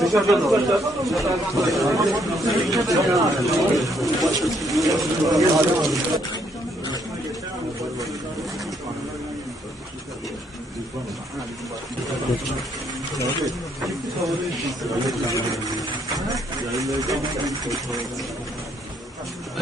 Teşekkür ederim.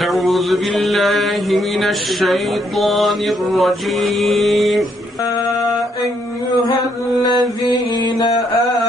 أعوذ بالله من الشيطان الرجيم. يا أيها الذين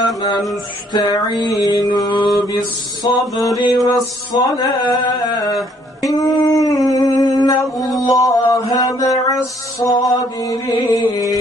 آمنوا استعينوا بالصبر والصلاة. إن الله مع الصابرين.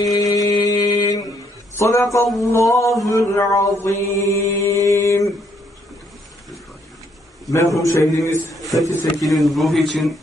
صدق الله العظيم merhum şehidimiz Fethi Sekin'in ruhu için,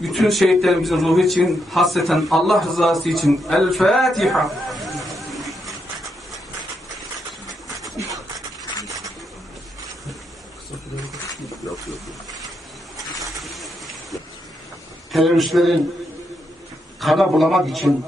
bütün şehitlerimizin ruhu için, hasreten Allah rızası için El Fatiha. teröristlerin kana bulamak için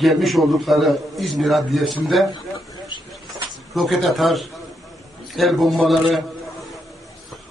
gelmiş oldukları İzmir Adliyesi'nde roket atar, el bombaları,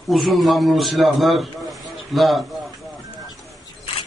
uzun namlulu silahlarla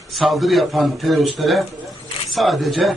saldırı yapan teröristlere sadece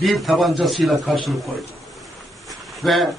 bir tabancasıyla karşılık koydu. Ve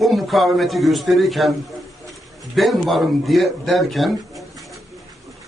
o mukavemeti gösterirken ben varım diye derken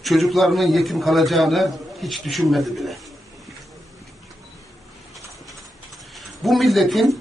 çocuklarının yetim kalacağını hiç düşünmedi bile. Bu milletin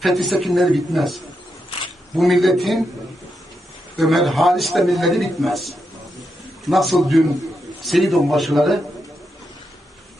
Fethi Sekinleri bitmez. Bu milletin Ömer Halis demirleri bitmez. Nasıl dün Seyit Onbaşıları,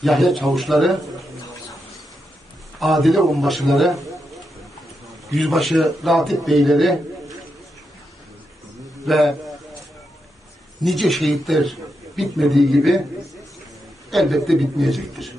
Yahya Çavuşları, Adile Onbaşıları, Yüzbaşı Ratip Beyleri ve nice şehitler bitmediği gibi elbette bitmeyecektir.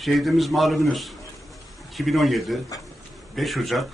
Şehidimiz malumunuz 2017 5 Ocak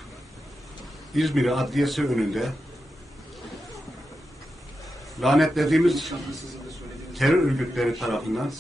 İzmir Adliyesi önünde lanetlediğimiz terör örgütleri tarafından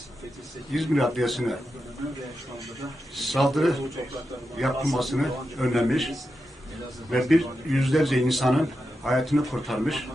İzmir Adliyesi'ne saldırı yapılmasını önlemiş ve bir yüzlerce insanın hayatını kurtarmış.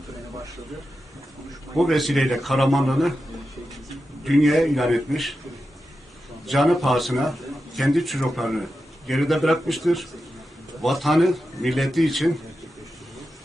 Bu vesileyle kahramanlığını dünyaya ilan etmiş. Canı pahasına kendi çocuklarını geride bırakmıştır. Vatanı, milleti için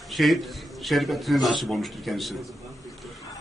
şehit şerbetine nasip olmuştur kendisine.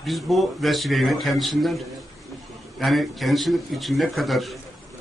Biz bu vesileyle kendisinden yani kendisi için ne kadar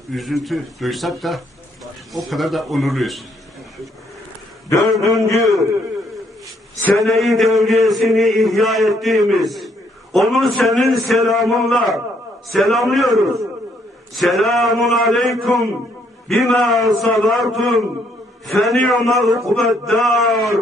üzüntü duysak da o kadar da onurluyuz. Dördüncü seneyi devriyesini ihya ettiğimiz onu senin selamınla selamlıyoruz. Selamun aleyküm bima sabartum feni'me ukbeddar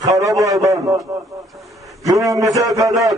Karabağ'dan günümüze kadar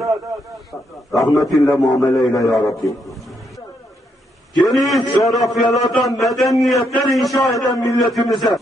rahmetinle muamele eyle ya Rabbim. Geniş coğrafyalardan medeniyetler inşa eden milletimize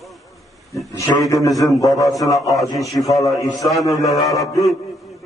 şehidimizin babasına acil şifalar ihsan eyle ya Rabbi.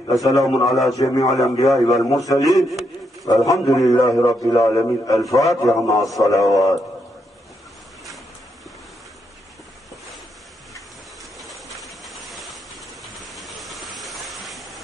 Ve selamun ala cemi'al enbiya vel murselin. Velhamdülillahi Rabbil alemin. El Fatiha ma'as salavat.